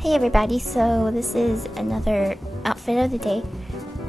Hey everybody, so this is another outfit of the day.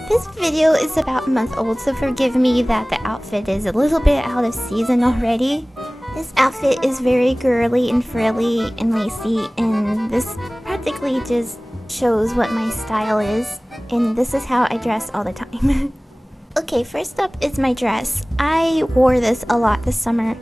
This video is about a month old, so forgive me that the outfit is a little bit out of season already. This outfit is very girly and frilly and lacy, and this practically just shows what my style is, and this is how I dress all the time. okay, first up is my dress. I wore this a lot this summer.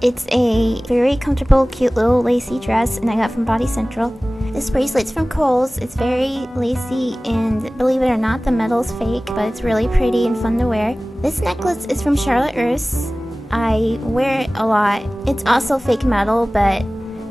It's a very comfortable, cute little lacy dress, and I got from Body Central. This bracelet's from Kohl's. It's very lacy, and believe it or not, the metal's fake, but it's really pretty and fun to wear. This necklace is from Charlotte Russe. I wear it a lot. It's also fake metal, but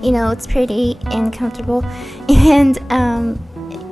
you know, it's pretty and comfortable. And um,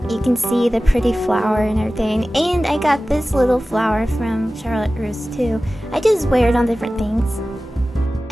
you can see the pretty flower and everything. And I got this little flower from Charlotte Russe too. I just wear it on different things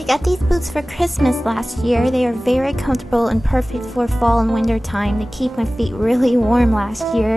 got these boots for Christmas last year. They are very comfortable and perfect for fall and winter time. They keep my feet really warm last year.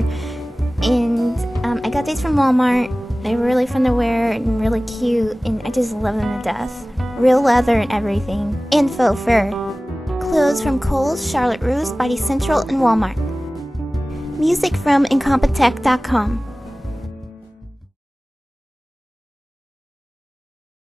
And um, I got these from Walmart. They're really fun to wear and really cute, and I just love them to death. Real leather and everything, and faux fur. Clothes from Kohl's, Charlotte Russe, Body Central, and Walmart. Music from Incompetech.com.